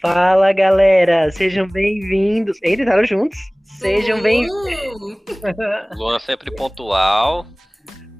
Fala galera, sejam bem-vindos. Eles estaram juntos? Sejam bem-vindos. Luan sempre pontual.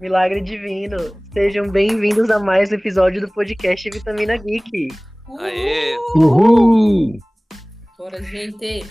Milagre divino. Sejam bem-vindos a mais um episódio do podcast Vitamina Geek. Aê! Uhul! Bora, gente.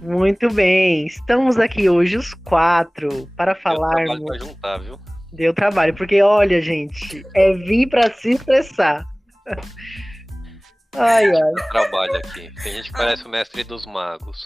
Muito bem, estamos aqui hoje os quatro para Deu trabalho falarmos. pra juntar, viu? Deu trabalho, porque olha, gente, é vir para se estressar. Ai, ai. Trabalho aqui. Tem gente que parece o mestre dos magos.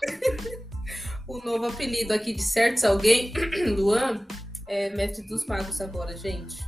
O novo apelido aqui de certos alguém, Luan, é mestre dos magos agora, gente.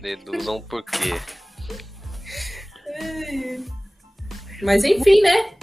Deduzam por quê. Mas enfim, né?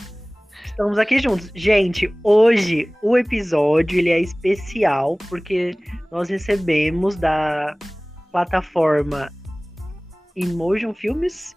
Estamos aqui juntos. Gente, hoje o episódio ele é especial porque nós recebemos da plataforma Emotion Filmes,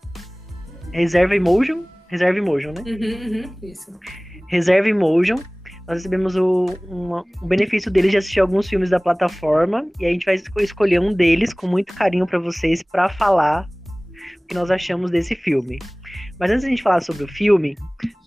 Reserva Emotion, Reserva Emotion, né? Uhum, uhum, isso. Reserva Emotion. Nós recebemos o, uma- o benefício deles de assistir alguns filmes da plataforma e a gente vai esco- escolher um deles com muito carinho para vocês para falar o que nós achamos desse filme. Mas antes de a gente falar sobre o filme,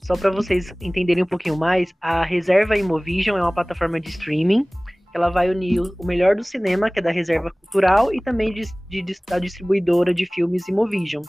só para vocês entenderem um pouquinho mais, a Reserva Imovision é uma plataforma de streaming que ela vai unir o melhor do cinema, que é da Reserva Cultural, e também de- de- da distribuidora de filmes Imovision.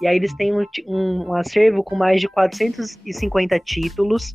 E aí eles têm um, um- um acervo com mais de 450 títulos.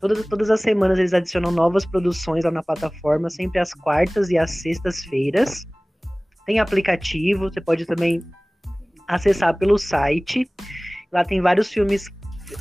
Todas, todas as semanas eles adicionam novas produções lá na plataforma, sempre às quartas e às sextas-feiras. Tem aplicativo, você pode também acessar pelo site. Lá tem vários filmes.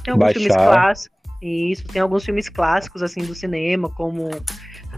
Tem alguns Baixar. filmes clássicos. Isso, tem alguns filmes clássicos assim do cinema, como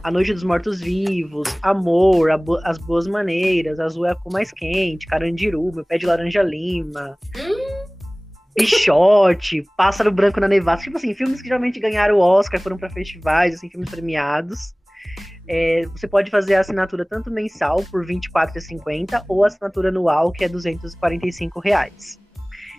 A Noite dos Mortos Vivos, Amor, Bo- As Boas Maneiras, Azul é a cor mais quente, Carandiru, Meu Pé de Laranja Lima, Pichote, Pássaro Branco na Nevasca. Tipo assim, filmes que geralmente ganharam o Oscar, foram para festivais, assim, filmes premiados. É, você pode fazer a assinatura tanto mensal por R$ 24,50 ou a assinatura anual, que é 245 reais.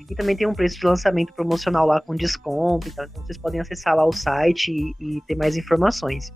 E também tem um preço de lançamento promocional lá com desconto, então vocês podem acessar lá o site e, e ter mais informações.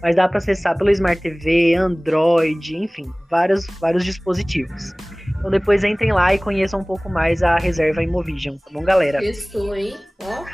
Mas dá para acessar pelo Smart TV, Android, enfim, vários, vários dispositivos. Então depois entrem lá e conheçam um pouco mais a reserva Imovision, tá bom, galera? Testou, hein? Ó.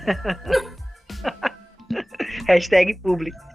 Hashtag public.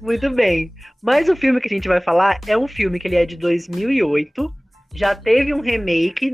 Muito bem. Mas o filme que a gente vai falar é um filme que ele é de 2008. Já teve um remake.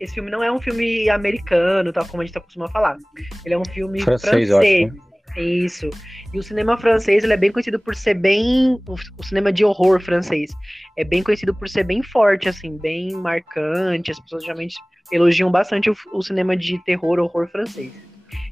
Esse filme não é um filme americano, tal como a gente tá acostumado a falar. Ele é um filme Francês, francês. acho, Isso. E o cinema francês ele é bem conhecido por ser bem. O, o cinema de horror francês é bem conhecido por ser bem forte, assim, bem marcante. As pessoas geralmente elogiam bastante o, o cinema de terror, horror francês.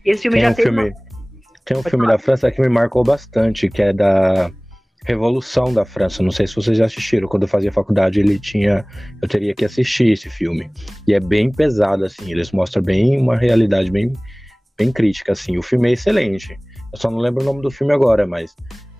E esse filme Tem já um teve. filme, uma- tem um Pode filme falar. da França que me marcou bastante, que é da Revolução da França. Não sei se vocês já assistiram. Quando eu fazia faculdade, ele tinha. Eu teria que assistir esse filme. E é bem pesado, assim. Eles mostram bem uma realidade bem, bem crítica, assim. O filme é excelente. Eu só não lembro o nome do filme agora, mas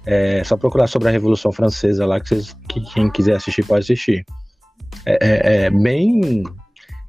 é só procurar sobre a Revolução Francesa lá, que, vocês, que quem quiser assistir pode assistir. É, é- é bem.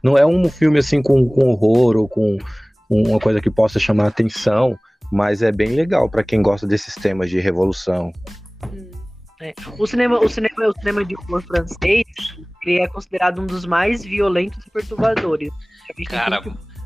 Não é um filme assim com, com horror ou com uma coisa que possa chamar atenção, mas é bem legal pra quem gosta desses temas de revolução. Hum. O cinema, o cinema, o cinema de horror francês, ele é considerado um dos mais violentos e perturbadores. Cara,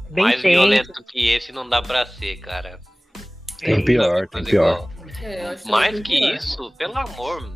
mais tenso, violento que esse não dá pra ser, cara. Tem é, pior, tem pior. É, Mais que pior. isso, pelo amor.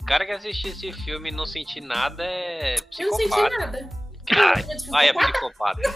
O cara que assistir esse filme e não sentir nada é Eu não senti psicopata. nada. Ai, ai, é psicopata.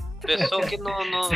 Pessoa que não, não,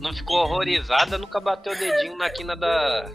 não ficou horrorizada nunca bateu o dedinho na quina da.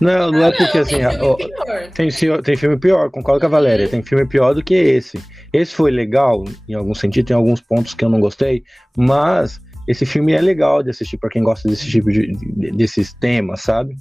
Não, não é porque Não, assim, tem filme ó, pior. tem, tem filme pior, concordo com a Valéria, tem filme pior do que esse. Esse foi legal, em algum sentido, tem alguns pontos que eu não gostei, mas esse filme é legal de assistir pra quem gosta desse tipo de, de- desses temas, sabe?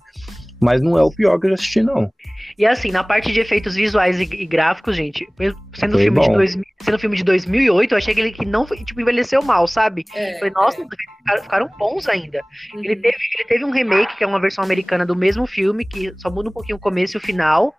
Mas não é o pior que eu já assisti, não. E assim, na parte de efeitos visuais e, e gráficos, gente, sendo um Foi filme, de. 2000, sendo filme de 2008, eu achei que ele que não tipo, envelheceu mal, sabe? É, Falei, nossa, é. ficaram, ficaram bons ainda. Uhum. Ele teve, ele teve um remake, que é uma versão americana do mesmo filme, que só muda um pouquinho o começo e o final,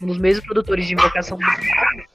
um dos mesmos produtores de Invocação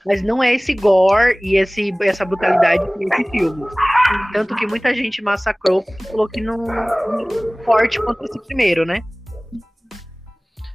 mas não é esse gore e esse, essa brutalidade que é esse filme. Tanto que muita gente massacrou porque falou que não, não é forte quanto esse primeiro, né?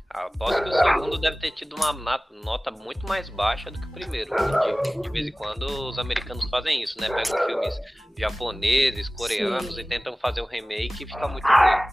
Aposto que o segundo deve ter tido uma nota muito mais baixa do que o primeiro. De, de vez em quando os americanos fazem isso, né? Pegam filmes japoneses, coreanos Sim. e tentam fazer um remake e fica muito ruim.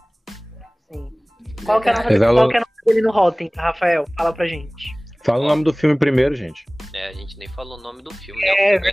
Sim. Qual que é, qual que é dele no Rotten, Rafael? Fala pra gente. Fala o nome do filme primeiro, gente. É, a gente nem falou o nome do filme, É, né?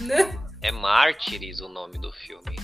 Né? É Mártires o nome do filme.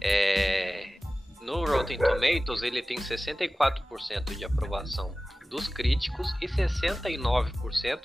É, No Rotten Tomatoes ele tem 64% de aprovação dos críticos e 69%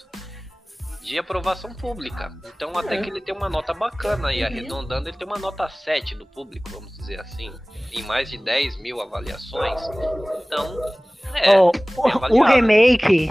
de aprovação pública. Então até É. que ele tem uma nota bacana e Uhum. arredondando ele tem uma nota 7 do público, vamos dizer assim, em mais de 10 mil avaliações. Então, é, é o, remake,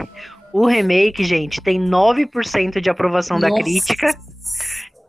o remake, gente, tem 9% de aprovação da Nossa. crítica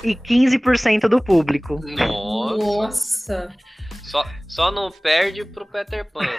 e 15% do público. Nossa, Nossa. Só, só não perde pro Peter Pan.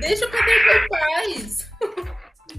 Deixa o Peter Pan em paz.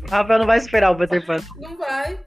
O Rafael não vai esperar o Peter Pan. Não vai.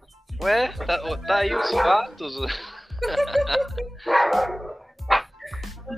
Ué, tá, tá aí os fatos.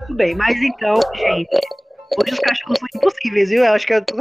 Tudo bem, mas então, gente, hoje os cachorros são impossíveis, viu? Eu acho que eu tô...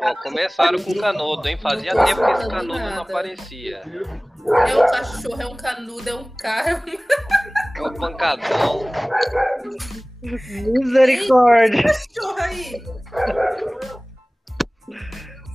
Ó, começaram com canudo, hein? Fazia Não tempo que esse canudo não nada. aparecia. É um cachorro, é um canudo, é um carro. É o pancadão. Misericórdia. cachorro aí.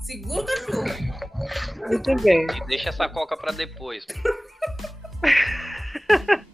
Segura o cachorro. Muito bem. E deixa essa coca pra depois.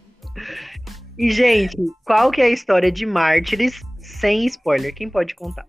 E, gente, qual que é a história de Mártires sem spoiler? Quem pode contar?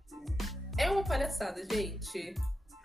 É uma palhaçada, gente.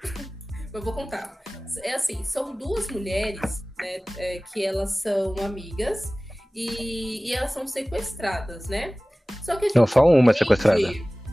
Eu vou contar. É assim, são duas mulheres, né, é, que elas são amigas e, e elas são sequestradas, né? Só que a gente Não, só uma é sequestrada.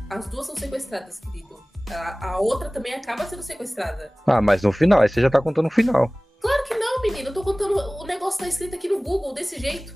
As duas são sequestradas, querido. A, a outra também acaba sendo sequestrada. Ah, mas no final, aí você já tá contando o final. Claro que não, menino. Eu tô contando. O negócio tá escrito aqui no Google desse jeito.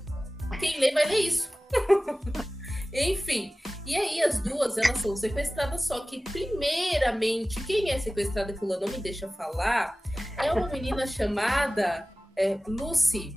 Quem lê vai ler isso. Enfim. E aí as duas elas são sequestradas, só que primeiramente quem é sequestrada que o Lula não me deixa falar é uma menina chamada é, Lucy.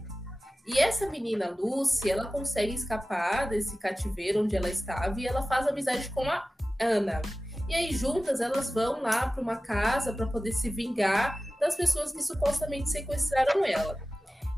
E essa menina Lucy, ela consegue escapar desse cativeiro onde ela estava e ela faz amizade com a Ana. E aí juntas elas vão lá para uma casa para poder se vingar das pessoas que supostamente sequestraram ela.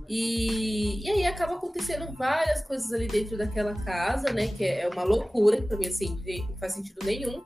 E, e aí acaba acontecendo várias coisas ali dentro daquela casa, né? Que é uma loucura, que mim, assim, não faz sentido nenhum.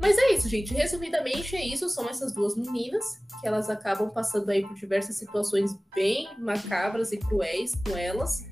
Mas é isso, gente. Resumidamente, é isso. São essas duas meninas que elas acabam passando aí por diversas situações bem macabras e cruéis com elas,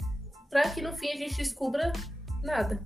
para que no fim a gente descubra nada.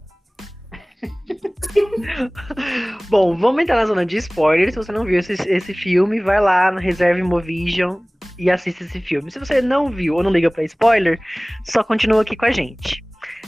Bom, vamos entrar na zona de spoilers. Se você não viu esse, esse filme, vai lá na Reserve Movision e assista esse filme. Se você não viu ou não liga pra spoiler, só continua aqui com a gente.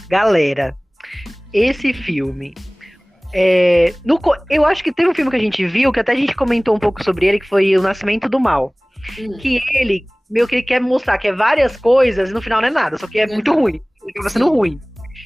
Galera, esse filme. É, no eu acho que teve um filme que a gente viu, que até a gente comentou um pouco sobre ele, que foi O Nascimento do Mal. Hum. Que ele, meio que ele quer mostrar que é várias coisas e no final não é nada, só que é muito Uhum. ruim. Ele acaba sendo ruim.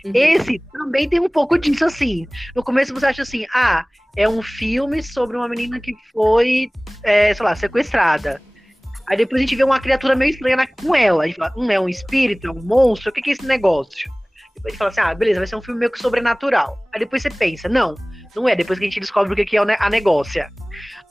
Uhum. Esse também tem um pouco disso, assim. No começo você acha assim, ah, é um filme sobre uma menina que foi, é, sei lá, sequestrada. Aí depois a gente vê uma criatura meio estranha com ela. A gente fala, hum, é um espírito, é um monstro, o que, que é esse negócio? Gente fala assim, ah, beleza, vai ser um filme meio que sobrenatural. Aí depois você pensa, não, não é, depois que a gente descobre o que, é a negócia.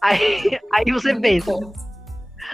Aí, aí você pensa,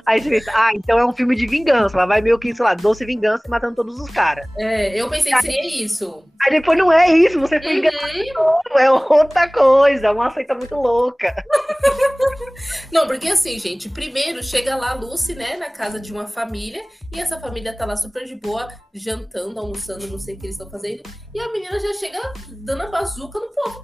aí você pensa, ah, então é um filme de vingança. Ela vai meio que, sei lá, doce vingança e matando todos os caras. É, eu pensei que seria isso. Aí depois não é isso, você foi enganado. Uhum. É outra coisa, uma seita muito louca. Não, porque assim, gente, primeiro chega lá a Lucy, né, na casa de uma família, e essa família tá lá super de boa, jantando, almoçando, não sei o que eles estão fazendo, e a menina já chega dando a bazuca no povo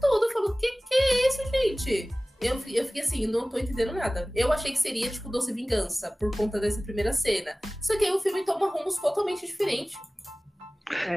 todo. Falo, que que é isso, gente? Eu, eu fiquei assim, não tô entendendo nada. Eu achei que seria, tipo, Doce Vingança, por conta dessa primeira cena. Só que aí o filme toma rumos totalmente diferentes.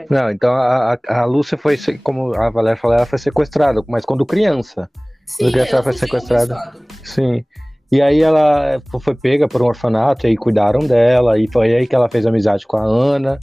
Não, então a, a a Lúcia foi, se- como a Valéria falou, ela foi sequestrada, mas quando criança. Sim, queria que ela foi sequestrada. Sim. E aí ela foi pega por um orfanato, e aí cuidaram dela, e foi aí que ela fez amizade com a Ana,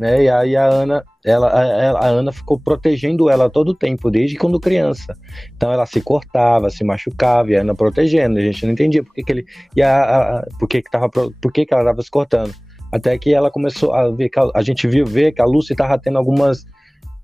né? E aí a Ana, ela, a, a Ana ficou protegendo ela todo o tempo, desde quando criança. Então ela se cortava, se machucava, e a Ana protegendo. A gente não entendia por que, que ele. E a, a- por que, que, tava, por que, que ela tava se cortando. Até que ela começou a ver a, a gente viu ver que a Lucy tava tendo algumas.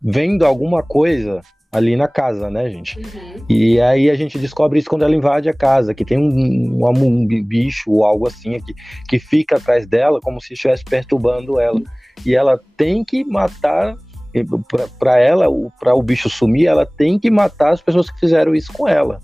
vendo alguma coisa ali na casa, né, gente? Uhum. E aí a gente descobre isso quando ela invade a casa, que tem um, um, um bicho ou algo assim que, que fica atrás dela, como se estivesse perturbando ela. E ela tem que matar, para ela, para o bicho sumir, ela tem que matar as pessoas que fizeram isso com ela.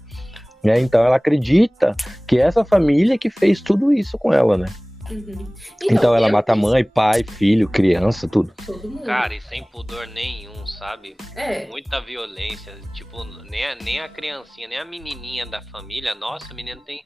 Né? Então ela acredita que essa família que fez tudo isso com ela, né? Uhum. Então, ela eu mata fiz mãe, pai, filho, criança, tudo. Todo mundo. Cara, e sem pudor nenhum, sabe? é. Muita violência. Tipo, nem a, nem a criancinha, nem a menininha da família. Nossa, a menina tem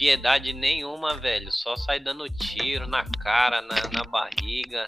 piedade nenhuma, velho. Só sai dando tiro na cara, na, na barriga.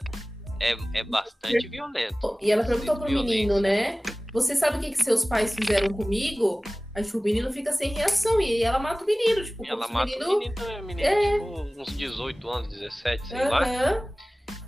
É, é bastante violento. E ela perguntou pro Violência. menino, né? Você sabe o que, que seus pais fizeram comigo? Aí tipo, o menino fica sem reação e ela mata o menino. Tipo, E ela mata o o menino também. O menino, É. tipo, uns 18 anos, 17, sei lá. Aham.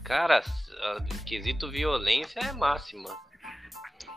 Cara, quesito violência é máxima.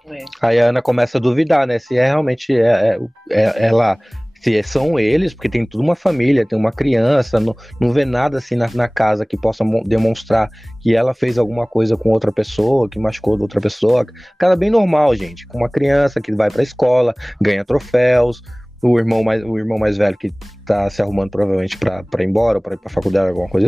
É. Aí a Ana começa a duvidar, né? Se é realmente é, é, é- ela. Se são eles, porque tem toda uma família, tem uma criança, não, não vê nada assim na, na casa que possa mo- demonstrar que ela fez alguma coisa com outra pessoa, que machucou outra pessoa. Cara bem normal, gente. Com uma criança que vai pra escola, ganha troféus, o irmão mais, o irmão mais velho que tá se arrumando provavelmente pra, pra ir embora, pra ir pra faculdade, alguma coisa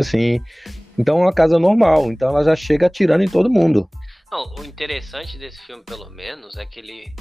assim. Então é uma casa normal, então ela já chega atirando em todo mundo. Não, o interessante desse filme, pelo menos, é que ele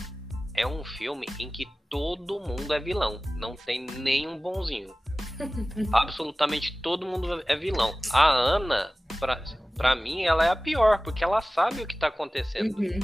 é um filme em que todo mundo é vilão. Não tem nenhum bonzinho. Absolutamente todo mundo é vilão. A Ana, pra, pra mim, ela é a pior, porque ela sabe o que tá acontecendo. Uhum.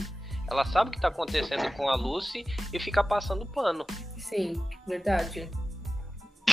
Ela sabe o que tá acontecendo com a Lucy e fica passando pano. Sim, verdade.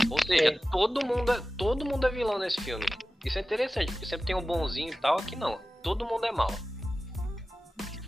Ou seja, todo, mundo é, todo mundo é vilão nesse filme. Isso é interessante, porque sempre tem um bonzinho e tal, aqui não. Todo mundo é mal.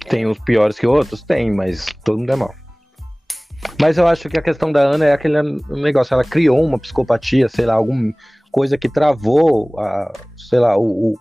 Tem uns piores que outros? Tem, mas todo mundo é mal. Mas eu acho que a questão da Ana é aquele negócio, ela criou uma psicopatia, sei lá, alguma coisa que travou, a, sei lá, o, o-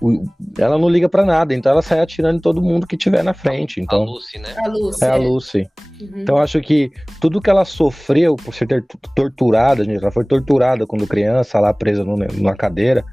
o- ela não liga pra nada, então ela sai atirando em todo mundo que tiver na frente. A Então, Lucy, né? A Lúcia. é a Lucy. Uhum. Então eu acho que tudo que ela sofreu por ser ter- torturada, gente, ela foi torturada quando criança, lá presa no- numa cadeira,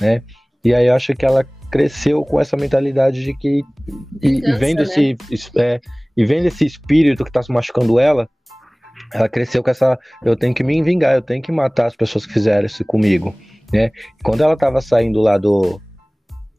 né? E aí eu acho que ela cresceu com essa mentalidade de que e, e vendo né? esse es- é, e vendo esse espírito que tá se machucando ela, ela cresceu com essa eu tenho que me vingar, eu tenho que matar as pessoas que fizeram isso comigo, né? Quando ela tava saindo lá do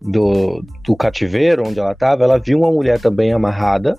do, do cativeiro onde ela tava, ela viu uma mulher também amarrada,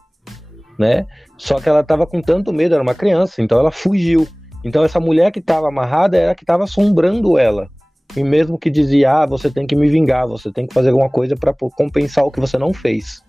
né? Só que ela tava com tanto medo, era uma criança, então ela fugiu. Então essa mulher que tava amarrada era a que tava assombrando ela. E mesmo que dizia, ah, você tem que me vingar, você tem que fazer alguma coisa para compensar o que você não fez.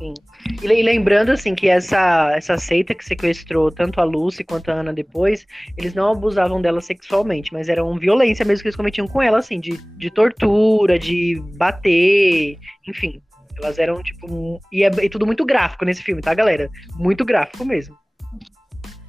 Sim. E le- lembrando, assim, que essa, essa seita que sequestrou tanto a Lucy quanto a Ana depois, eles não abusavam dela sexualmente, mas eram violência mesmo que eles cometiam com ela, assim, de, de tortura, de bater, enfim. Elas eram, tipo, um- e é e tudo muito gráfico nesse filme, tá, galera? Muito gráfico mesmo.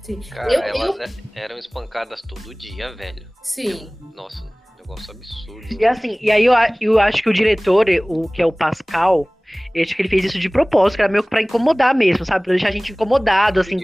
Sim. Cara, Eu- elas eu- é- eram espancadas todo dia, velho. Sim. Nossa, negócio absurdo. E assim, e aí eu, eu acho que o diretor, o que é o Pascal, eu acho que ele fez isso de propósito, que era meio que pra incomodar mesmo, sabe? Pra deixar a gente incomodado, assim,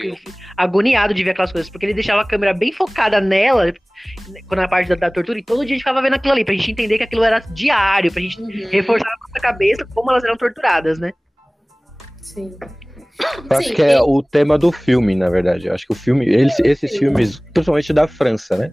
agoniado de ver aquelas coisas. Porque ele deixava a câmera bem focada nela, quando na parte da, da tortura, e todo dia a gente ficava vendo aquilo ali, pra gente entender que aquilo era diário, pra gente Uhum. reforçar na nossa cabeça como elas eram torturadas, né? Sim. Eu acho que é o tema do filme, na verdade. Eu acho que o filme, eles, esses filmes, principalmente da França, né?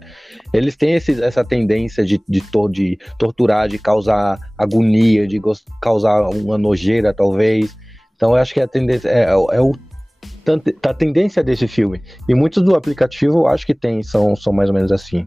Eles têm esse- essa tendência de, de, to- de torturar, de causar agonia, de causar uma nojeira, talvez. Então eu acho que a tendência é, é o tant- a tendência desse filme. E muitos do aplicativo eu acho que tem, são, são mais ou menos assim.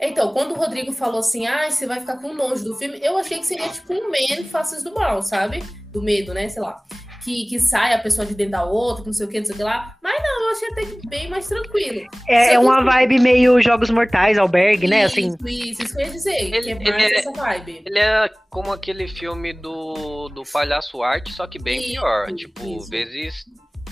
Então, quando o Rodrigo falou assim, ah, você vai ficar com nojo do filme, eu achei que seria tipo um Man Faces do Mal, sabe? Do medo, né? Sei lá. Que, que sai a pessoa de dentro da outra, que não sei o que, não sei o que lá. Mas não, eu achei até que bem mais tranquilo. É, é que- uma vibe meio Jogos Mortais, Albergue, né? Assim, Isso, isso, isso que eu ia dizer. Ele- que é ele mais é- essa vibe. Ele é como aquele filme do, do Palhaço Arte, só que bem Isso, pior. Tipo, isso. vezes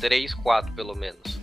3, 4 pelo menos.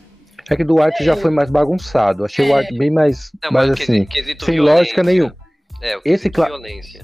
É que do arte já foi mais bagunçado. Achei o É. arte bem mais, Não, mais mas assim. sem violência. lógica nenhuma. É, o Esse violência.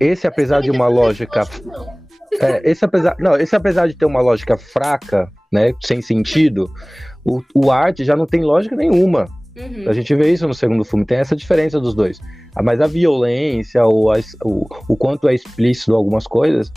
Esse, apesar de uma lógica Não. É, esse apesar, não, esse apesar de ter uma lógica fraca, né, sem sentido, o, o arte já não tem lógica nenhuma. Uhum. A gente vê isso no segundo filme, tem essa diferença dos dois. Ah, Mas a violência, o, a o, o quanto é explícito algumas coisas,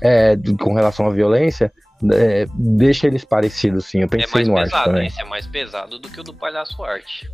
é, com relação à violência, é, deixa eles parecidos, sim. Eu É pensei mais no Art pesado, também. esse é mais pesado do que o do palhaço arte.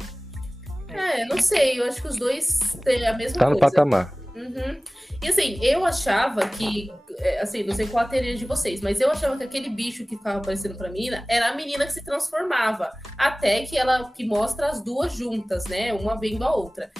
É, não sei, eu acho que os dois têm a mesma Tá no coisa. patamar. Uhum. E assim, eu achava que, é, assim, não sei qual a teoria de vocês, mas eu achava que aquele bicho que ficava aparecendo pra menina era a menina que se transformava. Até que ela que mostra as duas juntas, né? Uma vendo a outra.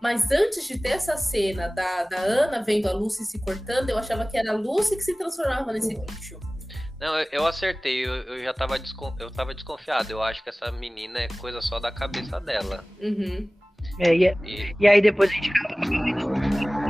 Mas antes de ter essa cena da, da Ana vendo a Lucy se cortando, eu achava que era a Lucy que se transformava nesse bicho. Não, eu, eu acertei, eu, eu já tava, descon- eu tava desconfiado. Eu acho que essa menina é coisa só da cabeça dela. Uhum. É, e, E, aí depois a gente acaba.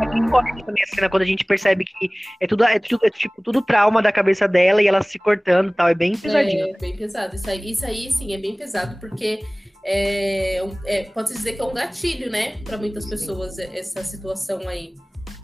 É forte também a cena quando a gente percebe que é tudo, é tudo, é, tipo, tudo trauma da cabeça dela e ela se cortando e tal. É bem pesadinho. É bem pesado. Isso aí, isso aí sim, é bem pesado, porque é, é, pode-se dizer que é um gatilho, né? Para muitas pessoas, essa situação aí.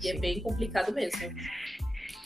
E é bem complicado mesmo.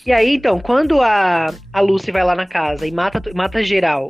E aí, então, quando a, a Lucy vai lá na casa e mata, mata geral,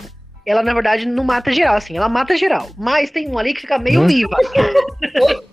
ela, na verdade, não mata geral, assim, ela mata geral. Mas tem um ali que fica meio Hum? viva.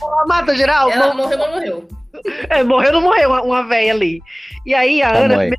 ela mata geral? Ela Não- morreu, mas morreu. é, morreu, não morreu, uma, uma véia ali. E aí a A Ana, mãe.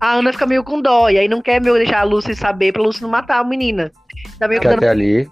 a Ana fica meio com dó, e aí não quer meio deixar a Lucy saber pra Lucy não matar a menina. Tá meio dando... até ali,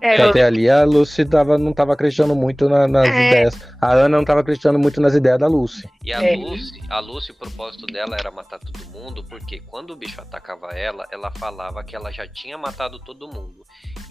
É, que até ali a Lucy tava, não tava acreditando muito na- nas É. ideias. A Ana não tava acreditando muito nas ideias da Lucy. e a É. Lucy, a Lucy, o propósito dela era matar todo mundo, porque quando o bicho atacava ela, ela falava que ela já tinha matado todo mundo.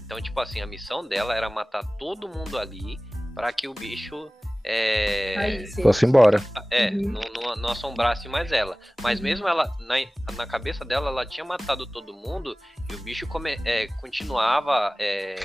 Então, tipo assim, a missão dela era matar todo mundo ali pra que o bicho é, Aí. Fosse embora. É, Uhum. não, não, não assombrasse mais ela. Mas Uhum. mesmo ela, na, na cabeça dela, ela tinha matado todo mundo e o bicho come- é, continuava é,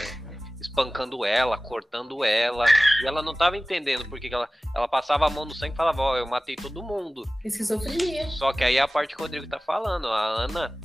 espancando ela, cortando ela. E ela não tava entendendo porque que ela, ela passava a mão no sangue e falava: Ó, eu matei todo mundo. Esquizofrenia. Só que aí é a parte que o Rodrigo tá falando. A Ana,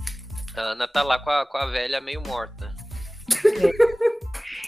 a Ana tá lá com a, com a velha meio morta.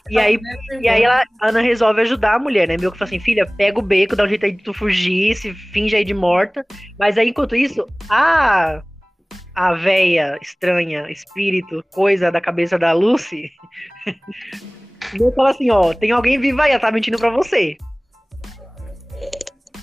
E aí, e aí ela, a Ana resolve ajudar a mulher, né? Meio que fala assim, filha, pega o beco, dá um jeito aí de tu fugir, se finge aí de morta. Mas aí, enquanto isso, a a véia estranha, espírito, coisa da cabeça da Lucy, que fala assim, ó, tem alguém vivo aí, ela tá mentindo pra você.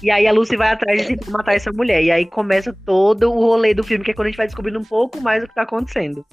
E aí a Lucy vai atrás de tentar matar essa mulher. E aí começa todo o rolê do filme, que é quando a gente vai descobrindo um pouco mais o que tá acontecendo.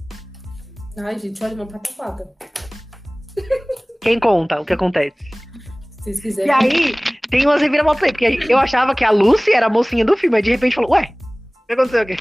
Ai, gente, olha uma pataquada. Quem conta o que acontece? Se vocês E quiserem. aí, tem umas reviravoltas aí, porque eu achava que a Lucy era a mocinha do filme, aí de repente falou, ué, o que aconteceu aqui?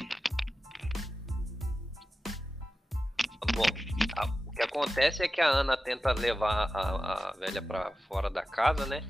Bom, que acontece é que a Ana tenta levar a, a velha pra fora da casa, né?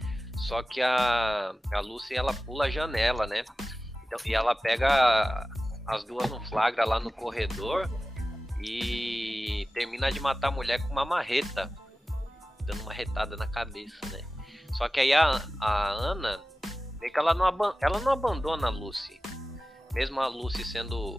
Só que a, a Lucy ela pula a janela, né? Então, e ela pega as duas no flagra lá no corredor e termina de matar a mulher com uma marreta, dando uma retada na cabeça, né? Só que aí a, a Ana, vê que ela não, ela não abandona a Lucy. Mesmo a Lucy sendo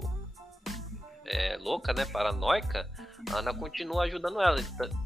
é, louca, né? Paranoica, a Ana continua ajudando ela.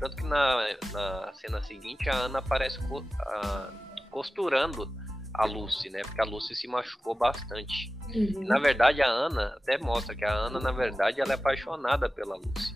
Tanto que na, na cena seguinte a Ana aparece co- a- costurando a Lucy, né? Porque a Lucy se machucou bastante. Uhum. Na verdade, a Ana até mostra que a Ana, na verdade, ela é apaixonada pela Lucy.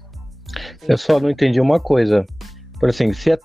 Eu só não entendi uma coisa. Por assim, se é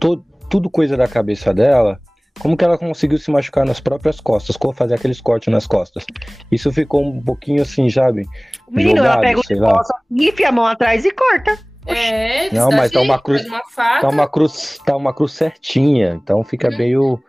to- tudo coisa da cabeça dela, como que ela conseguiu se machucar nas próprias costas, como fazer aqueles cortes nas costas? Isso ficou um pouquinho assim, sabe? O menino, ela Jogado, pega o sei lá. negócio, enfia a mão atrás e corta. É, Não, mas tá uma cruz- pega Uma faca. Tá uma cruz, tá uma cruz certinha, então fica meio.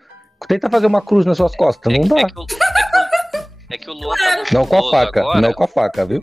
Tenta fazer uma cruz nas suas costas, não é, dá. É que, o, é, que o, é que o Luan tá Não com a musculoso faca, agora, não com a faca, viu?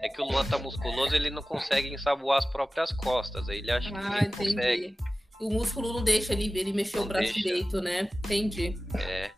É que o Luan tá musculoso, ele não consegue ensaboar as próprias costas. Aí ele acha que Ah, ele consegue. O músculo não deixa ele, ele mexer Não o braço deixa. direito, né? Entendi. É,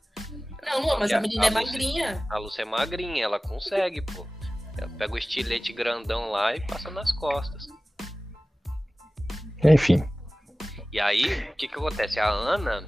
Não, não, mas a- a menina a é Lucy- magrinha. a Lúcia é magrinha, ela consegue, pô. Ela pega o estilete grandão lá e passa nas costas. Enfim. E aí, o que que acontece? A Ana,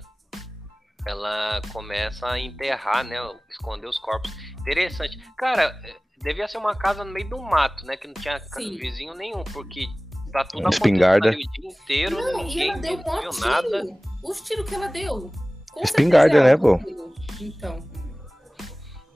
ela começa a enterrar, né? Esconder os corpos. Interessante. Cara, devia ser uma casa no meio do mato, né? Que não tinha Sim. vizinho nenhum, porque tá tudo espingarda. ali o dia inteiro, Não, e ninguém ela deu um viu tiro. nada. Os tiros que ela deu. Com Espingarda, certeza é né, pô? Então.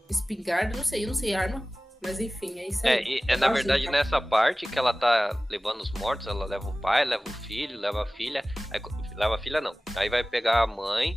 Espingarda, não sei, eu não sei arma. Mas enfim, é isso aí. É, e é na verdade nessa parte que ela tá levando os mortos, ela leva o pai, leva o filho, leva a filha, aí, leva a filha não, aí vai pegar a mãe,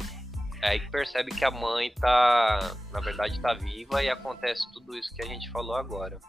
aí percebe que a mãe tá, na verdade tá viva e acontece tudo isso que a gente falou agora.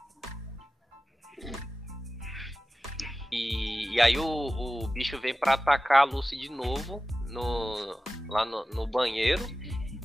E, e aí o, o bicho vem pra atacar a Lucy de novo no, lá no, no banheiro.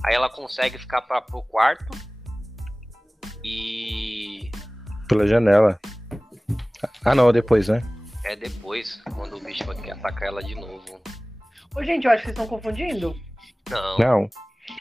Aí ela consegue ficar pra, pro quarto. E Pela janela. Ah, não, depois, né? é depois, quando o bicho quer atacar ela de novo. Ô, gente, eu acho que vocês estão confundindo. Não, Não.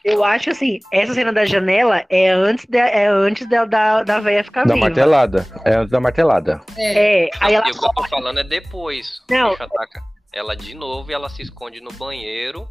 Eu acho assim, essa cena da janela é antes, de, é antes da, da, da véia ficar Da viva. martelada. É antes da martelada. É. É, aí ela e o que eu tô falando é depois. Não. O bicho ataca ela de novo e ela se esconde no banheiro.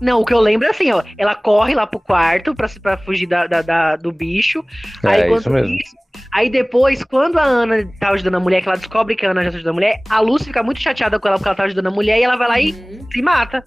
Não, o que eu lembro é assim, ó. Ela corre lá pro quarto pra, se- pra fugir da, da- da- do bicho. aí, É quando isso mesmo. isso- aí depois, quando a Ana tá ajudando a mulher, que ela descobre que a Ana já tá ajudando a mulher, a Lucy fica muito chateada com ela porque ela tá ajudando a mulher e ela vai lá e Uhum. se mata.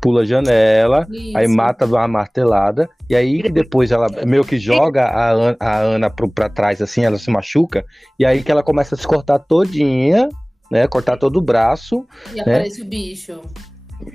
Pula a janela. Isso. Aí mata uma martelada. E aí depois ela meio que joga a, An- a Ana pro, pra trás, assim, ela se machuca. E aí que ela começa a se cortar todinha, né? Cortar todo o braço. E aparece o bicho.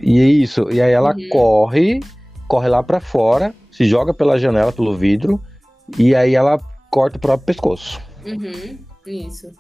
E é isso. E aí ela Uhum. corre, corre lá pra fora, se joga pela janela, pelo vidro. E aí ela corta o próprio pescoço. Uhum. Isso.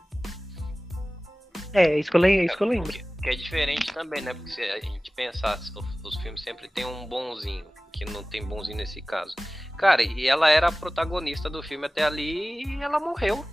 É, isso que eu lembro. Que é diferente também, né? Porque se a gente pensar, os, filmes sempre tem um bonzinho, que não tem bonzinho nesse caso. Cara, e ela era a protagonista do filme até ali e ela morreu.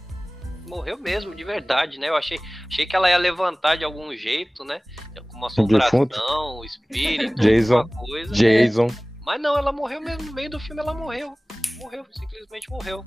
Morreu mesmo, de verdade, né? Eu achei, achei que ela ia levantar de algum jeito, né? Com uma Um assombração, espírito, Jason. alguma coisa. Jason. Mas não, ela morreu mesmo. No meio do filme ela morreu. Morreu, simplesmente morreu.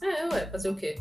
É, ué, fazer o quê?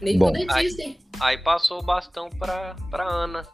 Nem Bom. é Disney. Aí passou o bastão pra, pra Ana.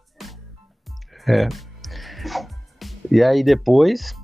E aí depois,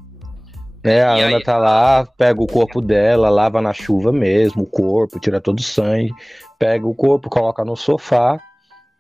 né, a E Ana aí- tá lá, pega o corpo dela, lava na chuva mesmo, o corpo, tira todo o sangue, pega o corpo, coloca no sofá,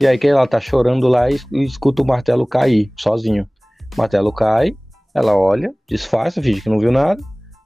e aí que ela tá chorando lá e, e escuta o martelo cair, sozinho. O martelo cai, ela olha, disfarça, finge que não viu nada,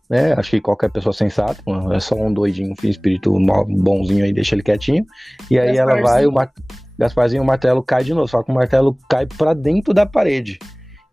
né? Acho que qualquer pessoa sensata, é só um doidinho, um espírito mal- bonzinho aí, deixa ele quietinho. E aí ela vai, o mar... Gasparzinho, o martelo cai de novo, só que o martelo cai pra dentro da parede.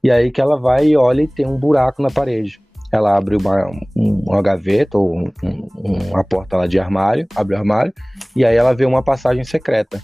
E aí que ela vai e olha e tem um buraco na parede. Ela abre uma, um- uma gaveta ou um- um- uma porta lá de armário, abre o armário, e aí ela vê uma passagem secreta.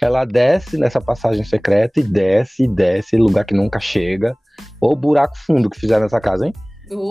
Ela desce nessa passagem secreta e desce, e desce, lugar que nunca chega. Ou buraco fundo que fizeram nessa casa, hein?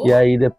E aí, de-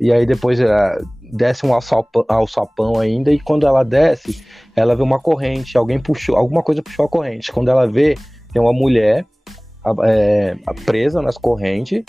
e aí depois ah, desce um alçapão, alçapão ainda, e quando ela desce, ela vê uma corrente, alguém puxou, alguma coisa puxou a corrente. Quando ela vê, tem uma mulher é, presa nas correntes,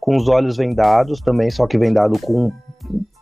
com os olhos vendados também, só que vendado com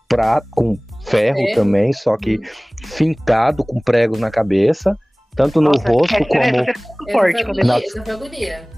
prato, com ferro Ferro. também, só que fincado com pregos na cabeça, tanto no Nossa, rosto como é muito essa forte. agonia.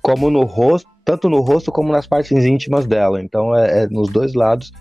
como no rosto, tanto no rosto como nas partes íntimas dela. Então é, é nos dois lados,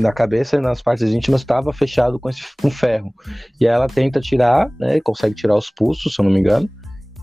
na cabeça e nas partes íntimas estava fechado com esse com ferro. E ela tenta tirar, né? Consegue tirar os pulsos, se eu não me engano.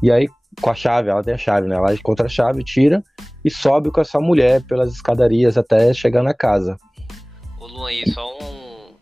E aí com a chave, ela tem a chave, né? Ela encontra a chave, tira e sobe com essa mulher pelas escadarias até chegar na casa. Ô Luan, aí só um,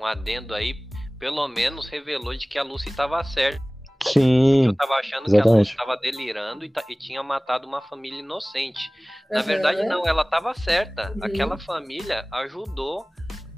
um adendo aí, pelo menos revelou de que a Lucy tava certa. Sim, Eu tava achando que a exatamente. Lucy tava delirando e, e tinha matado uma família inocente. Na verdade, não, ela tava certa. Uhum. Aquela família ajudou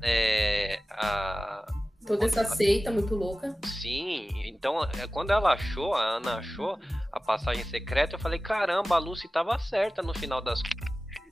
é, a. Toda essa seita muito louca. Sim, então é, quando ela achou, a Ana achou a passagem secreta, eu falei, caramba, a Lucy tava certa no final das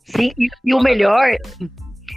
Sim, e, e o melhor.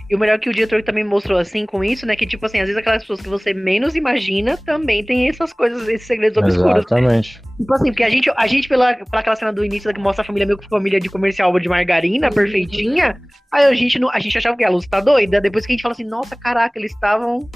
E o melhor que o diretor também mostrou assim com isso, né? Que, tipo assim, às vezes aquelas pessoas que você menos imagina também tem essas coisas, esses segredos obscuros. exatamente. Tipo assim, porque a gente, a gente pela, pela aquela cena do início que mostra a família meio que família de comercial de margarina, Uhum. perfeitinha. Aí a gente, não, a gente achava que a Luz tá doida. Depois que a gente fala assim, nossa, caraca, eles estavam.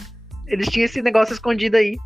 Eles tinham esse negócio escondido aí.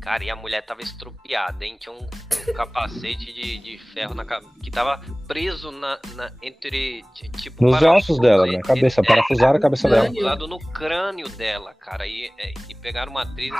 Cara, e a mulher tava estrupiada, hein? Tinha um, um capacete de, de ferro na cabeça que tava preso na, na- entre. Tipo, Nos ossos dela, na entre- cabeça, parafusaram a cabeça dela. Lado no crânio dela, cara. E, é, e pegaram uma atriz.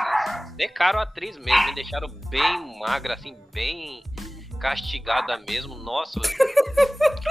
Secaram a atriz mesmo, me deixaram bem magra, assim, bem castigada mesmo. Nossa.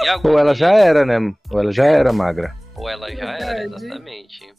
E agora, Ou ela já era, né? Ou ela já era magra. Ou ela já era, Verdade. exatamente.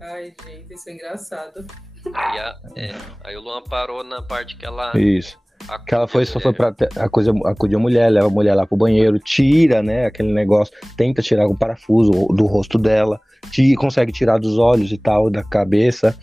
Ai, gente, isso é engraçado. Aí, a- é, aí o Luan parou na parte que ela. Isso. Que ela foi, só foi pra a coisa, acudir a mulher, leva a mulher lá pro banheiro, tira, né, aquele negócio, tenta tirar o parafuso do rosto dela, ti- consegue tirar dos olhos e tal, da cabeça,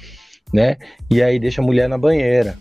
né, e aí deixa a mulher na banheira.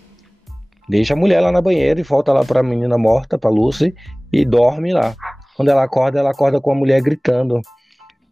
Deixa a mulher lá na banheira e volta lá pra menina morta, pra Lucy, e dorme lá. Quando ela acorda, ela acorda com a mulher gritando.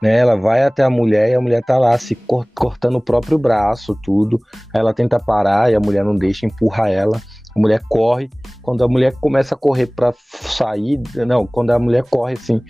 Né, ela vai até a mulher e a mulher tá lá se cortando o próprio braço, tudo. Aí ela tenta parar e a mulher não deixa, empurra ela. A mulher corre. Quando a mulher começa a correr para sair, não, quando a mulher corre assim,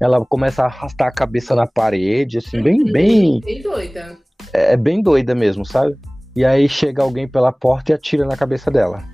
ela começa a arrastar a cabeça na parede, assim, bem, bem. Bem doida. É, é bem doida mesmo, sabe? E aí chega alguém pela porta e atira na cabeça dela.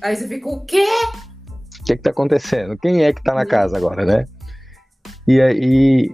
Aí você fica, o quê? O que, que tá acontecendo? Quem é que tá na casa agora, né? E aí.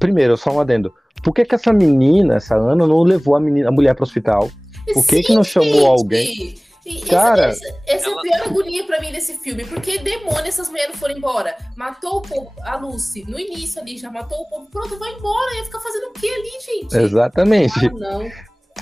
Primeiro, só um adendo. Por que, que essa menina, essa Ana, não levou a, menina, a mulher pro hospital? Por que, Sim, que não chamou alguém? E Cara, essa, essa, essa ela- é a pior agonia pra mim desse filme, porque demônio essas mulheres não foram embora. Matou o povo, a Lucy, no início ali, já matou o povo, pronto, vai embora, ia ficar fazendo o que ali, gente? Exatamente. Ah, não.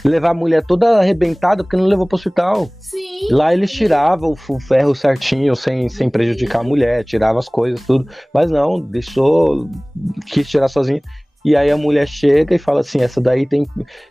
Levar a mulher toda arrebentada porque não levou pro hospital. Sim. Lá eles tiravam o ferro certinho, sem, sem prejudicar a mulher, tirava as coisas, tudo. Mas não, deixou, quis tirar sozinho. E aí a mulher chega e fala assim: essa daí tem.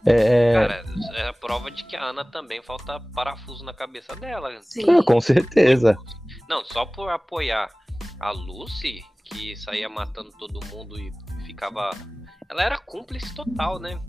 é, é, Cara, é a prova de que a Ana também falta parafuso na cabeça dela. Sim. ah, com certeza. Não, só por apoiar a Lucy, que saía matando todo mundo e ficava. Ela era cúmplice total, né?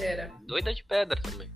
Era. Doida de pedra também.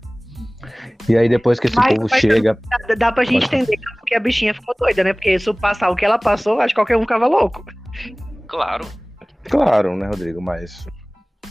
E aí depois que esse Mas- povo mas- chega. Dá, dá pra gente entender porque a bichinha ficou doida, né? Porque se passar o que ela passou, acho que qualquer um ficava louco. Claro. Claro, né, Rodrigo? Mas.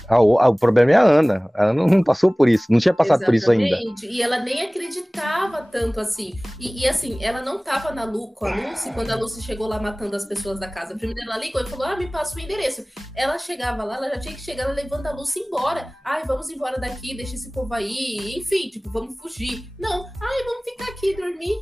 A o- a- o problema é a Ana. A Ana não passou por isso, não tinha passado por isso ainda. Exatamente. E ela nem acreditava tanto assim. E, e, assim, ela não tava na Lu com a Lucy quando a Lucy chegou lá matando as pessoas da casa. Primeiro ela ligou e falou: Ah, me passa o endereço. Ela chegava lá, ela já tinha que chegar, ela levanta a Lucy embora. Ai, vamos embora daqui, deixa esse povo aí. Enfim, tipo, vamos fugir. Não, ai, vamos ficar aqui dormir.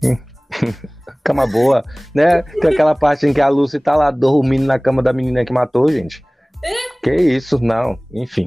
Cama boa, né? Tem aquela parte em que a Lucy tá lá dormindo na cama da menina que matou, gente. Que isso, não, enfim.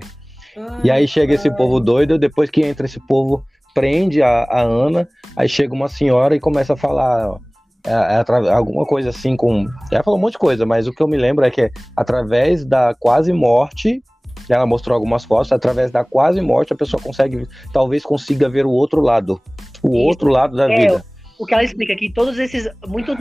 E aí chega esse povo doido, depois que entra esse povo, prende a, a Ana, aí chega uma senhora e começa a falar ó, é, é alguma coisa assim com. Ela falou um monte de coisa, mas o que eu me lembro é que através da quase morte, ela mostrou algumas fotos, através da quase morte a pessoa consegue, talvez consiga ver o outro lado. O Isso. outro lado da É, vida. O que ela explica aqui, todos esses. Muitos.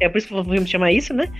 É por isso que o filme chama isso, né?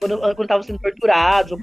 Quando quando estavam sendo torturados, ou,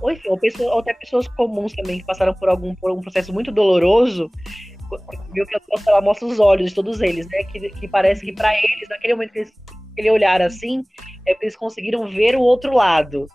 ou, enfim, ou, pessoas- ou até pessoas comuns também que passaram por algum por um processo muito doloroso, viu que ela- mostra os olhos de todos eles, né? Que, que parece que pra eles, naquele momento que eles, aquele olhar assim, é que eles conseguiram ver o outro lado.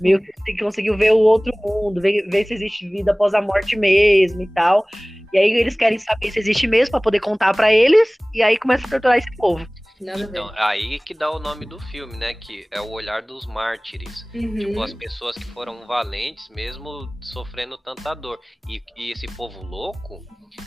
Meio que conseguiu ver o outro mundo, ver, ver se existe vida após a morte mesmo e tal. E aí eles querem saber se existe mesmo pra poder contar pra eles, e aí começa a torturar esse povo. Nada. Então, aí que dá o nome do filme, né? Que é o olhar dos mártires. Uhum. Tipo, as pessoas que foram valentes, mesmo sofrendo tanta dor. E, e esse povo louco,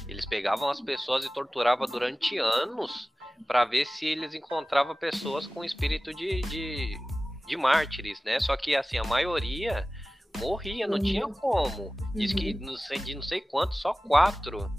eles pegavam as pessoas e torturavam durante anos para ver se eles encontravam pessoas com espírito de, de, de mártires, né? Só que, assim, a maioria morria, não Uhum. tinha como. Diz que não sei, de não sei quanto, só quatro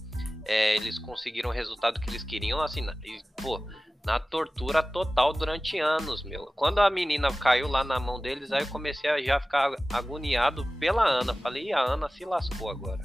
é, eles conseguiram o resultado que eles queriam, assim, e, pô, na tortura total durante anos, meu. Quando a menina caiu lá na mão deles, aí eu comecei a já ficar agoniado pela Ana. Falei, e a Ana se lascou agora.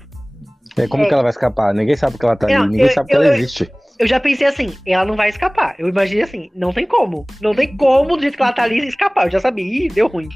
É, como É. que ela vai escapar? Ninguém sabe que ela tá ali, Não, ninguém eu- sabe que eu- ela existe. Eu já pensei assim, ela não vai escapar. Eu imaginei assim, não tem como. Não tem como, do jeito que ela tá ali, escapar. Eu já sabia, Ih, deu ruim.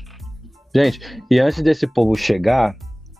Gente, e antes desse povo chegar,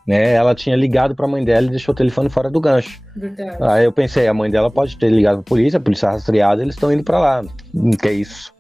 né, ela tinha ligado pra mãe dela e deixou o telefone fora do gancho. Verdade. Aí eu pensei, a mãe dela pode ter ligado pra polícia, a polícia rastreada, eles estão indo pra lá. Que é isso?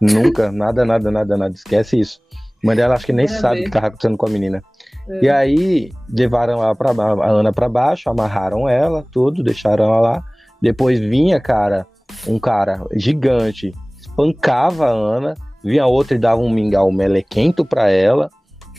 Nunca, nada, nada, nada, nada. Esquece isso. A mãe dela acho que nem a sabe o que tava acontecendo com a menina. É. E aí levaram ela pra, a Ana pra baixo, amarraram ela, tudo, deixaram ela lá. Depois vinha, cara, um cara gigante, espancava a Ana, vinha outro e dava um mingau melequento pra ela,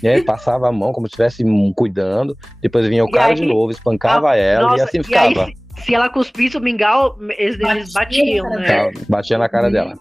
né? Passava a mão como se estivesse hum, cuidando. Depois vinha o E cara aí- de novo, espancava ela e Nossa, assim e ficava. aí, se, ela cuspisse o mingau, eles, eles Batia batiam, né? Tá, batia na cara Uhum. dela.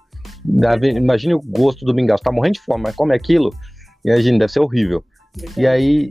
Dava- Imagine o gosto do mingau. Você tá morrendo de fome, mas come aquilo. Imagina, deve ser horrível. E aí,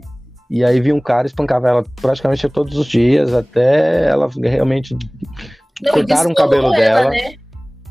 e aí vinha um cara e espancava ela praticamente todos os dias, até ela realmente. Não, e cortaram o cabelo ela, dela. né?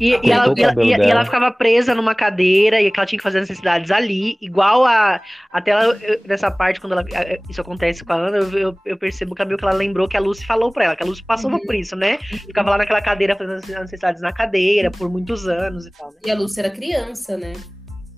E, e ela, e ela- e- ela ficava presa numa cadeira e que ela tinha que fazer as necessidades ali, igual a. Até ela, eu- nessa parte, quando ela- isso acontece com a Ana, eu, eu, eu percebo que, a que ela lembrou que a Lucy falou pra ela, que a Lucy passou Uhum. por isso, né? Ficava lá naquela cadeira fazendo as necessidades na cadeira por muitos anos e tal, né? E a Lúcia era criança, né?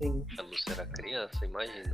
Sim. A Lúcia era criança, imagina.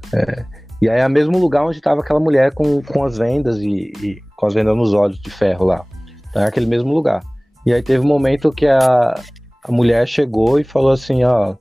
E aí é o mesmo lugar onde tava aquela mulher com, com as vendas e, e com as vendas nos olhos de ferro lá. Então é aquele mesmo lugar. E aí teve um momento que a, a mulher chegou e falou assim, ó,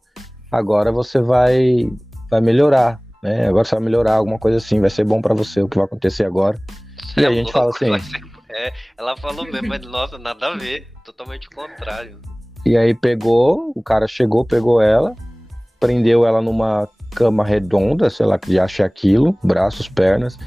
agora você vai, vai melhorar, né? Agora você vai melhorar, alguma coisa assim, vai ser bom pra você o que vai acontecer agora. E a gente fala assim- ser- É, ela falou mesmo, mas nossa, nada a ver. Totalmente o contrário. E aí pegou, o cara chegou, pegou ela, prendeu ela numa cama redonda, sei lá que acha aquilo, braços, pernas.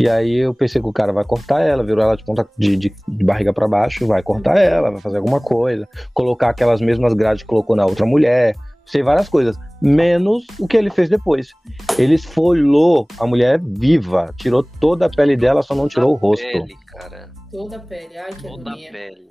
E aí eu pensei que o cara vai cortar ela, virou ela de ponta de, de, de barriga pra baixo, vai cortar ela, vai fazer alguma coisa, colocar aquelas mesmas grades que colocou na outra mulher, sei várias coisas, menos o que ele fez depois. Ele esfolou a mulher viva, tirou toda a pele dela, só não tirou o rosto. Pele, cara. Toda a pele. Ai, que Toda a agonia. pele.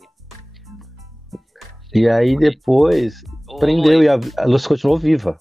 E aí depois Ô, prendeu e a, a Lúcia continuou viva.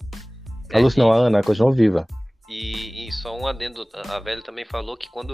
A É, Lúcia não, a Ana continuou viva. E, e só um adendo, a velha também falou que quando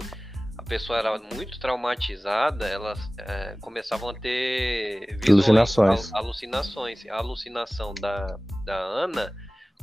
a pessoa era muito traumatizada, elas é, começavam a ter visões, Alucinações. al- alucinações. A alucinação da, da Ana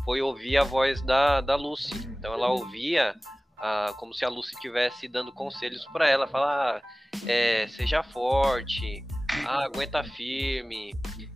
foi ouvir a voz da, da Lucy. Então ela ouvia ah, como se a Lucy estivesse dando conselhos para ela, falar, ah, é, seja forte, ah, aguenta firme. E,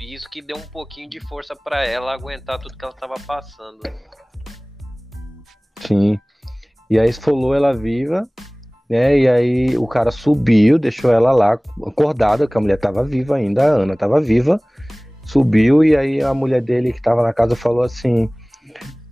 e isso que deu um pouquinho de força para ela aguentar tudo que ela estava passando. Sim. E aí esfolou ela viva, né? E aí o cara subiu, deixou ela lá acordada, que a mulher tava viva ainda, a Ana tava viva. Subiu e aí a mulher dele que tava na casa falou assim: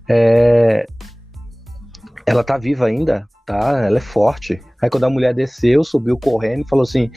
é, Ela tá viva ainda, tá? Ela é forte. Aí quando a mulher desceu, subiu correndo e falou assim: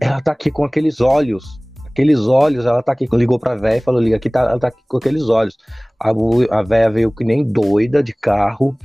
Ela tá aqui com aqueles olhos. Aqueles olhos, ela tá aqui. Ligou pra véia e falou: Liga, aqui tá, ela tá aqui com aqueles olhos. A, a véia veio que nem doida de carro,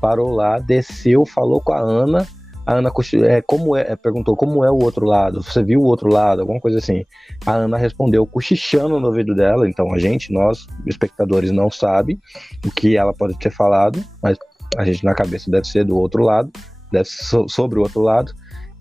parou lá, desceu, falou com a Ana. A Ana é, como é, é, perguntou como é o outro lado. Você viu o outro lado? Alguma coisa assim. A Ana respondeu cochichando no ouvido dela. Então a gente, nós, espectadores, não sabe o que ela pode ter falado, mas a gente na cabeça deve ser do outro lado, deve ser so- sobre o outro lado.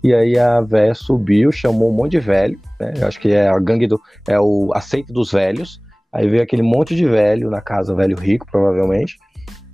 E aí a véia subiu, chamou um monte de velho, né? Eu acho que é a gangue do. é o aceito dos velhos. Aí veio aquele monte de velho na casa, velho rico, provavelmente.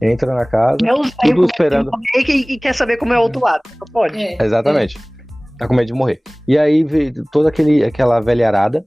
Entra na casa, É os tudo velhos esperando. e, que- e quer saber como é o outro lado. Não pode. É, Exatamente. Tá com medo de morrer. E aí veio toda aquele, aquela velharada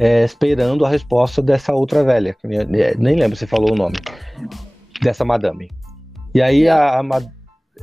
é, esperando a resposta dessa outra velha. que nem- Nem lembro se falou o nome. Dessa madame. E aí a, a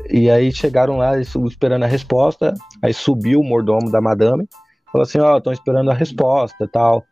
e aí chegaram lá esperando a resposta. Aí subiu o mordomo da madame. Falou assim, ó, estão esperando a resposta e tal.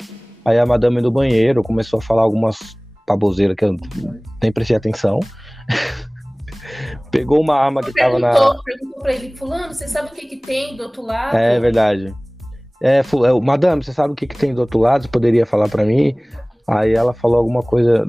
Aí a madame do banheiro começou a falar algumas baboseiras que eu nem prestei atenção. Pegou uma arma que tava na. Perguntou, pra ele, fulano, você sabe o que que tem do outro lado? É verdade. É, fu- é, madame, você sabe o que, que tem do outro lado? Você poderia falar pra mim? Aí ela falou alguma coisa,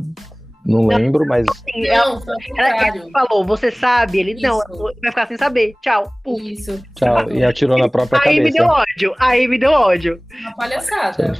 não lembro, mas Assim, ela, Não, ela- ele falou, você sabe? Ele, não, Isso. vai ficar sem saber. Tchau. Puf. Isso, tchau. E atirou na própria Aí me deu cabeça. ódio. Aí me deu ódio. uma palhaçada.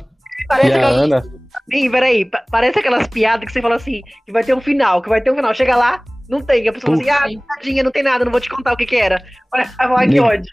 Parece E a aquelas... Ana, Sim, peraí. pa- Parece aquelas piadas que você fala assim, que vai ter um final, que vai ter um final. Chega lá, não tem. A pessoa fala assim, ah, tadinha, não tem nada, não vou te contar o que que era. Olha, ai, que Nem- ódio.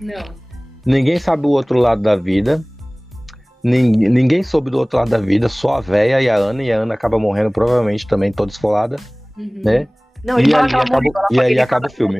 Não. ninguém sabe o outro lado da vida. Nin- Ninguém soube do outro lado da vida, só a véia e a Ana, e a Ana acaba morrendo provavelmente também, toda esfolada, Uhum. né? Não, E, ela acaba, e aí acaba o filme.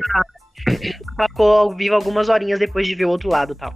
ficou ao vivo algumas horinhas depois de ver o outro lado tal.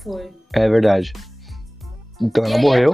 Foi. É verdade. Então E ela aí morreu,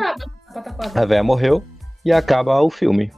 acaba a véia morreu, e acaba o filme.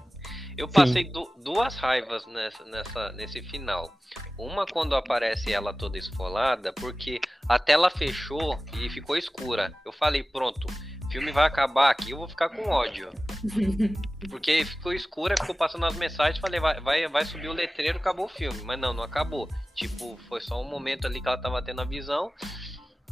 Eu passei du- duas raivas nessa, nessa, nesse final. Uma quando aparece ela toda esfolada, porque a tela fechou e ficou escura. Eu falei, pronto, o filme vai acabar aqui, eu vou ficar com ódio. Porque ficou escura, ficou passando as mensagens, falei, vai, vai, vai subir o letreiro, acabou o filme. Mas não, não acabou. Tipo, foi só um momento ali que ela tava tendo a visão.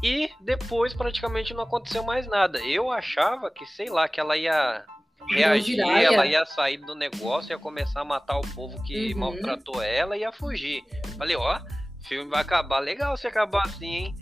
E depois praticamente não aconteceu mais nada. Eu achava que, sei lá, que ela ia reagir, ela ia sair do negócio, ia começar a matar o povo que Uhum. maltratou ela e ia fugir. Falei, ó, o filme vai acabar. Legal se acabar assim, hein?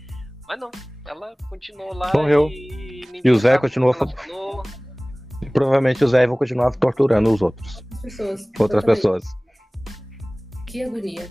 Mas não, ela continuou lá Morreu. e... E o Zé continuou falou. E provavelmente o Zé vai continuar torturando os outros. Pessoas. Outras pessoas. Que agonia.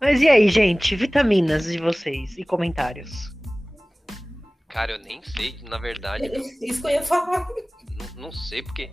Mas e aí, gente? Vitaminas de vocês e comentários. Cara, eu nem sei, na verdade, Isso que eu ia falar. Não, não sei, porque,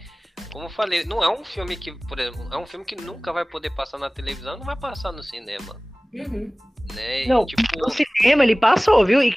como eu falei, não é um filme que, por exemplo, é um filme que nunca vai poder passar na televisão, não vai passar no cinema, Uhum. né? Não, tipo, No cinema ele passou, viu? E,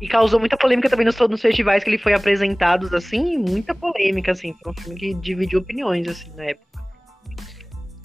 e causou muita polêmica também nos, nos festivais que ele foi apresentado, assim, muita polêmica, assim. Foi um filme que dividiu opiniões, assim, na época.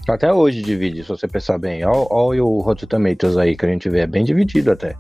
Até hoje divide, se você pensar bem. Olha o Rotten Tomatoes aí que a gente vê, é bem dividido até.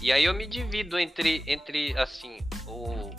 E aí eu me divido entre, entre assim, o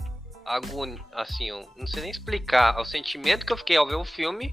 agon... assim, eu não sei nem explicar o sentimento que eu fiquei ao ver o filme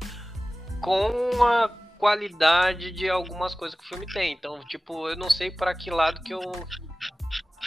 com a qualidade de algumas coisas que o filme tem. Então, tipo, eu não sei para que lado que eu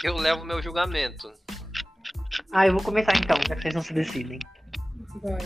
que eu levo o meu julgamento. Ah, eu vou começar então, já que vocês não se decidem. Vai.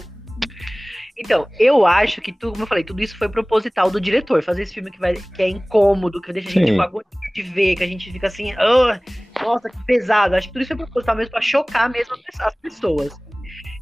Então, eu acho que, tudo, como eu falei, tudo isso foi proposital do diretor. Fazer esse filme que, vai, que é incômodo, que deixa a gente Sim. com agonia de ver, que a gente fica assim, "Ah, nossa, que pesado. Acho que tudo isso foi proposital mesmo pra chocar mesmo as- as pessoas.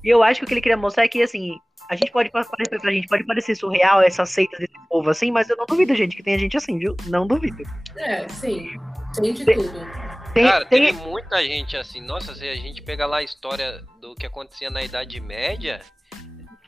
E eu acho que o que ele queria mostrar é que, assim, a gente pode parecer pra gente, pode parecer surreal essas seitas desse povo assim, mas eu não duvido, gente, que tenha gente assim, viu? Não duvido. É, sim. Tem de Tem- tudo. Tem, Cara, tem- teve muita gente assim. Nossa, se a gente pegar lá a história do que acontecia na Idade Média,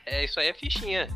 é, isso aí é fichinha.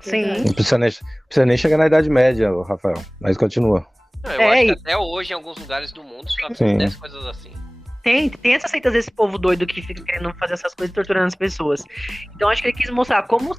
Sim. Não precisa nem, precisa nem chegar na Idade Média, Rafael. Mas continua. Não, eu É, acho que e- até hoje, em alguns lugares do mundo, só acontece coisas assim. Tem, tem essas seitas desse povo doido que fica querendo fazer essas coisas e torturando as pessoas. Então acho que ele quis mostrar como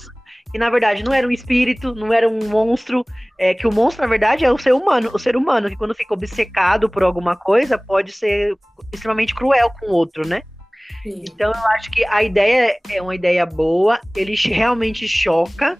que na verdade não era um espírito, não era um monstro, é que o monstro na verdade é o ser humano, o ser humano que quando fica obcecado por alguma coisa pode ser extremamente cruel com o outro, né? Sim. Então eu acho que a ideia é uma ideia boa, ele realmente choca,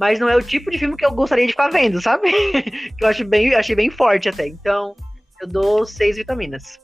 mas não é o tipo de filme que eu gostaria de ficar vendo, sabe? que eu acho bem, achei bem forte até. Então eu dou seis vitaminas.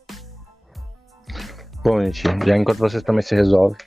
Bom, gente, já enquanto vocês também se resolvem.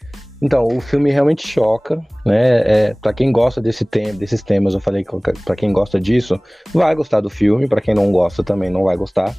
Então, o filme realmente choca, né? É, para quem gosta desse tema, desses temas, eu falei que para quem gosta disso, vai gostar do filme, para quem não gosta também não vai gostar,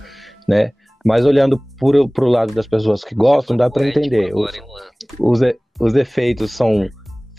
né? Mas olhando pro, pro lado das pessoas que gostam, dá para entender. Os, os, os efeitos são,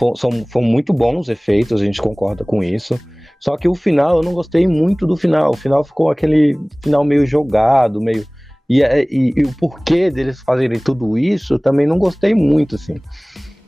fo- são, são muito bons efeitos, a gente concorda com isso. Só que o final, eu não gostei muito do final. O final ficou aquele final meio jogado, meio. E, é- e- e o porquê deles fazerem tudo isso, eu também não gostei muito, assim.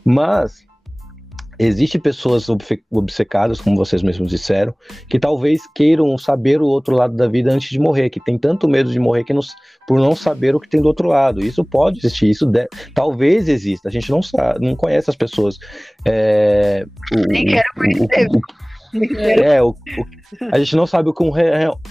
Mas Existem pessoas obcecadas, como vocês mesmos disseram, que talvez queiram saber o outro lado da vida antes de morrer, que tem tanto medo de morrer que não, por não saber o que tem do outro lado. Isso pode existir, isso de- talvez exista. A gente não sabe, não conhece as pessoas. É, o- Nem quero o- conhecer. o- é, o- o- a gente não sabe como,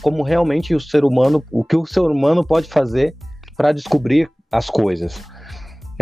como realmente o ser humano, o que o ser humano pode fazer para descobrir as coisas.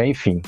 Enfim,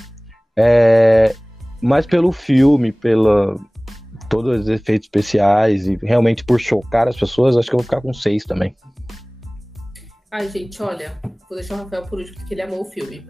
é, mas pelo filme, pela todos os efeitos especiais e realmente por chocar as pessoas, acho que eu vou ficar com seis também. Ai, gente, olha, vou deixar o Rafael por último, porque ele amou o filme.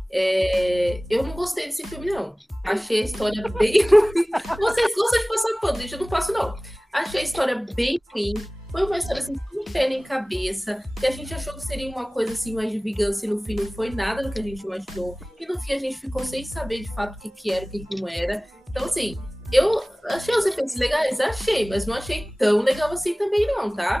É, eu não gostei desse filme, não. Achei a história bem ruim. Vocês gostam de passar pano, gente, eu não passo, não. Achei a história bem ruim. Foi uma história assim, sem pé nem cabeça, que a gente achou que seria uma coisa assim, mais de vingança, e no fim não foi nada do que a gente imaginou. E no fim a gente ficou sem saber de fato o que, que era, o que, que não era. Então, assim, eu achei os efeitos legais, achei, mas não achei tão legal assim também, não, tá?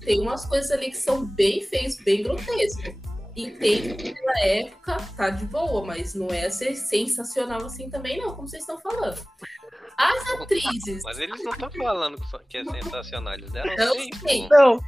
Tem umas coisas ali que são bem feios, bem grotescos. Entendo que pela época tá de boa, mas não é ser sensacional assim também, não, como vocês estão falando. As atrizes. Mas eles não estão falando que que é sensacional, eles deram seis, sei. pô. Não,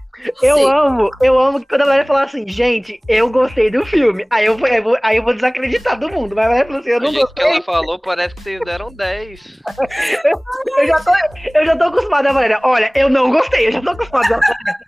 eu sei, amo, eu amo que quando a galera fala assim, gente, eu gostei do filme. Aí eu vou, eu vou- aí eu vou desacreditar do mundo. Mas a galera falou assim, eu não jeito que gostei. ela falou, parece que vocês deram 10. Eu já, tô, eu já tô acostumada a Valéria. Olha, eu não gostei, eu já tô acostumada a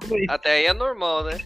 Valéria. Até aí é normal, né?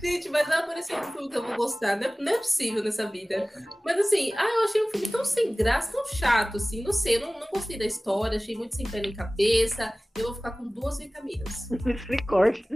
Gente, mas vai aparecer um filme que eu vou gostar. Não é, não é possível nessa vida. Mas assim, ah, eu achei um filme tão sem graça, tão chato, assim. Não sei, eu não, não gostei da história, achei muito sem pé nem cabeça. Eu vou ficar com duas vitaminas. Recorte.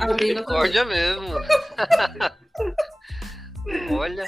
A mesma coisa. Discórdia mesmo. Olha.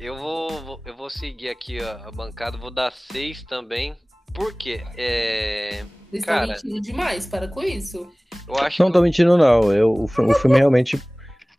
Eu vou, eu vou seguir aqui a, a bancada, vou dar 6 também. Por quê? É, Vocês estão Cara. mentindo demais, para com isso. eu acho Não que tô mentindo, não. Eu, o, fi- o filme realmente O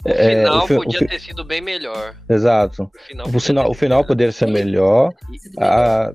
É, final o fi- o podia fi- ter sido bem melhor. Exato. O final, O final, o poderia ser melhor. A,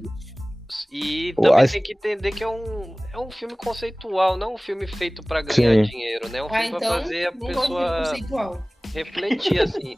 E O- também as- tem que entender que é um, é um filme conceitual, não um filme feito pra ganhar Sim. dinheiro, né? É um Ah, filme então, pra fazer a pessoa. Refletir, assim.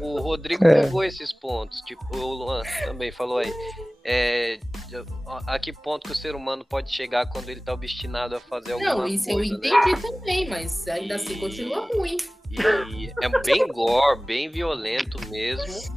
O Rodrigo É. pegou esses pontos, tipo, o Luan também falou aí. É, a que ponto que o ser humano pode chegar quando ele tá obstinado a fazer alguma Não, isso eu coisa, né? entendi também, mas ainda assim E- continua ruim. E é bem gore, bem violento mesmo.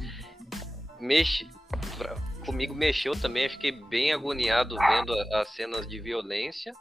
Mexe, pra- comigo mexeu também, eu fiquei bem agoniado vendo as cenas de violência.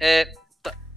É,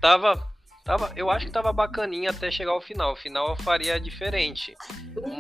tava, tava, eu acho que tava bacaninha até chegar ao final. O final eu faria diferente.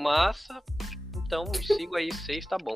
Massa, então sigo aí, seis tá bom.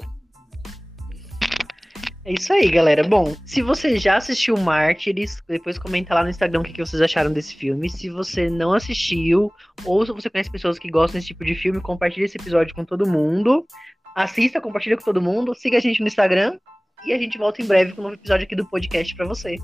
É isso aí, galera. Bom, se você já assistiu Mártires, depois comenta lá no Instagram o que que vocês acharam desse filme. Se você não assistiu, ou se você conhece pessoas que gostam desse tipo de filme, compartilhe esse episódio com todo mundo. Assista, compartilha com todo mundo. Siga a gente no Instagram. E a gente volta em breve com um novo episódio aqui do podcast pra você.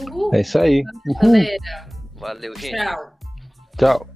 Uhul, é isso aí. galera. Valeu, gente. Tchau. Tchau.